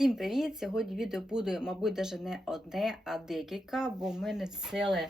Всім привіт! Сьогодні відео буде, мабуть, навіть не одне, а декілька, бо в мене ціле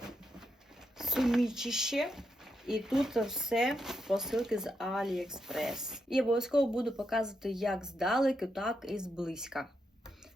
сумічище. І тут все посилки з AliExpress. І обов'язково буду показувати як здалеку, так і зблизька.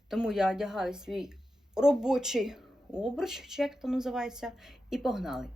Тому я одягаю свій робочий обруч, чи як то називається, і погнали.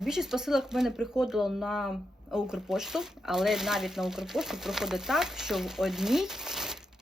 Більшість посилок в мене приходило на Укрпошту, але навіть на Укрпошту проходить так, що в одній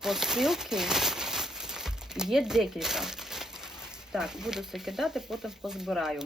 посилки є декілька. Так, буду все кидати, потім позбираю.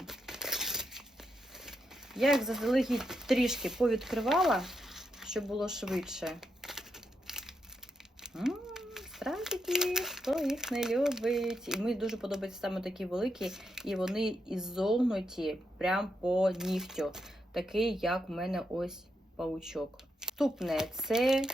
Я їх заздалегідь трішки повідкривала, щоб було швидше. М, хто їх не любить. І мені дуже подобаються саме такі великі, і вони ізогнуті прям по нігтю. Такий, як в мене ось паучок. Наступне це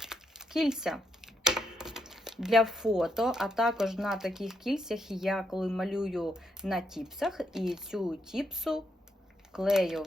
кільця для фото, а також на таких кільцях я коли малюю на тіпсах, і цю тіпсу клею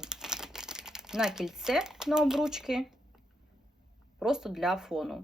на кільце на обручки, просто для фону.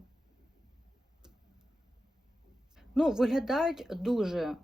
Ну, виглядають дуже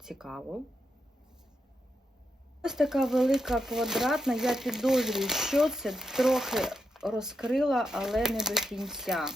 цікаво. Ось така велика квадратна, я підозрюю, що це трохи розкрила, але не до кінця.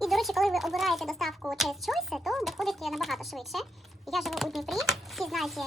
І, до речі, коли ви обираєте доставку через Choice, то доходить набагато швидше. Я живу у Дніпрі, всі знають е,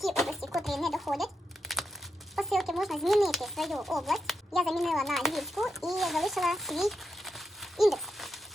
ті області, котрі не доходять. Посилки можна змінити свою область. Я замінила на Львівську і залишила свій індекс.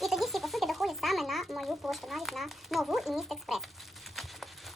І тоді всі посилки доходять саме на мою пошту, навіть на нову і міст експрес.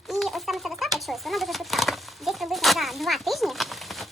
І ось саме ця доставка Choice, вона дуже швидка. Десь приблизно за два тижні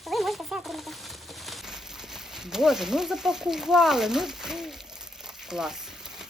ви можете все отримати. Боже, ну запакували, ну клас.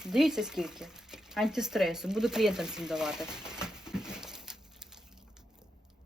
Дивіться скільки. Антистресу. Буду клієнтам всім давати.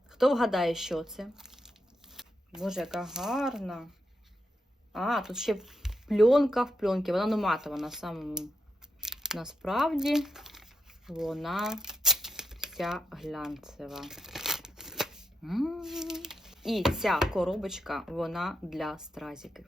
Хто вгадає, що це? Боже, яка гарна. А, тут ще пленка в пленці. Вона не матова на самому. Насправді вона вся глянцева. І ця коробочка, вона для стразиків.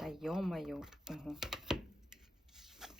Та йомаю. Ого.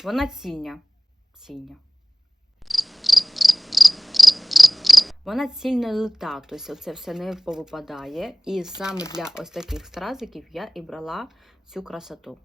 Вона цільня. Цільня. Вона цільно лита, тобто це все не повипадає. І саме для ось таких стразиків я і брала цю красоту.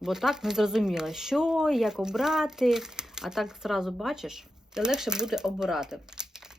Бо так не зрозуміла, що, як обрати, а так зразу бачиш, легше буде обирати.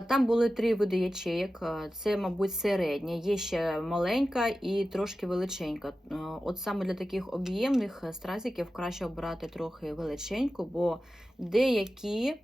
Там були три види ячеїк. Це, мабуть, середня, є ще маленька і трошки величенька. Е, От саме для таких об'ємних стразиків краще обирати трохи величеньку, бо деякі,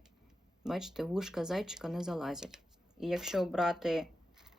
бачите, вушка зайчика не залазять. І якщо обрати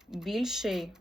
більший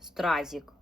стразик,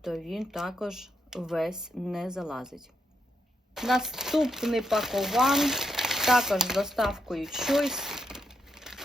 то він також весь не залазить. Наступний пакован, також з доставкою Choice.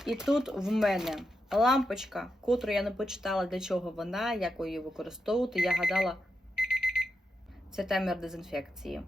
І тут в мене лампочка, котру я не почитала, для чого вона, як її використовувати. Я гадала, це таймер дезінфекції.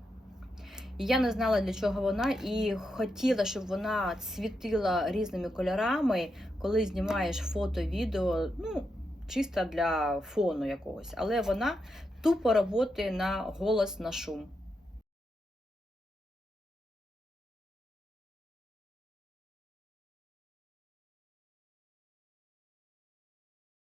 І я не знала, для чого вона, і хотіла, щоб вона світила різними кольорами, коли знімаєш фото, відео, ну, чисто для фону якогось. Але вона тупо працює на голос, на шум.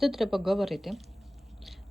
Сюди треба говорити.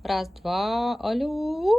Раз, два, алло.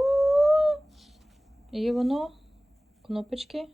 І воно. Кнопочки.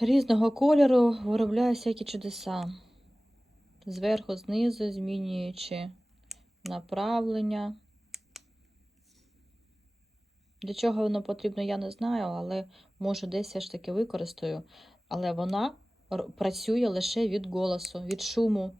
Різного кольору виробляє всякі чудеса. Зверху, знизу, змінюючи направлення. Для чого воно потрібно, я не знаю, але може десь все ж таки використаю. Але вона працює лише від голосу, від шуму.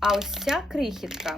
А ось ця крихітка,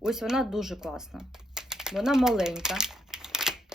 ось вона дуже класна. Вона маленька,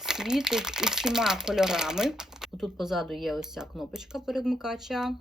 світить усіма кольорами. Тут позаду є ось ця кнопочка перемикача.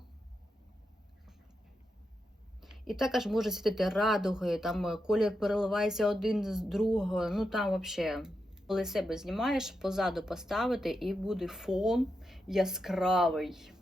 І також може світити радугою, там е, колір переливається один з другого. Ну там взагалі, коли себе знімаєш, позаду поставити і буде фон яскравий.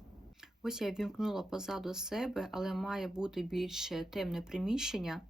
Ось я вімкнула позаду себе, але має бути більш темне приміщення,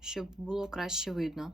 щоб було краще видно.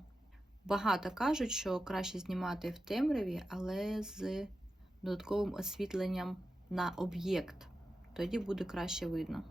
Багато кажуть, що краще знімати в темряві, але з додатковим освітленням на об'єкт. Тоді буде краще видно.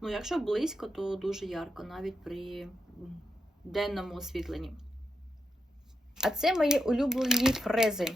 Ну, якщо близько, то дуже ярко, навіть при денному освітленні. А це мої улюблені фрези.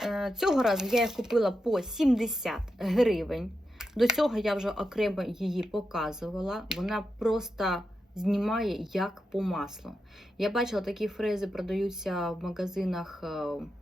Е, Цього разу я їх купила по 70 гривень. До цього я вже окремо її показувала. Вона просто знімає як по маслу. Я бачила, такі фрези продаються в магазинах е,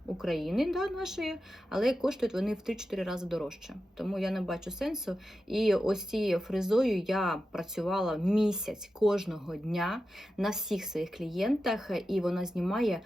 України да, нашої, але коштують вони в 3-4 рази дорожче. Тому я не бачу сенсу. І ось цією фрезою я працювала місяць кожного дня на всіх своїх клієнтах, і вона знімає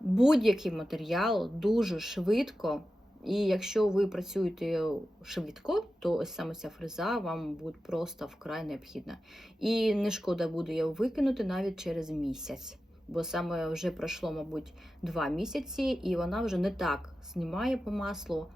будь-який матеріал дуже швидко. І якщо ви працюєте швидко, то ось саме ця фреза вам буде просто вкрай необхідна. І не шкода буде її викинути навіть через місяць. Бо саме вже пройшло, мабуть, два місяці, і вона вже не так знімає по маслу.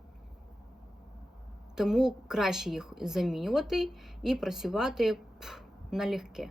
Тому краще їх замінювати і працювати пф, налегке.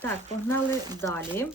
Так, погнали далі.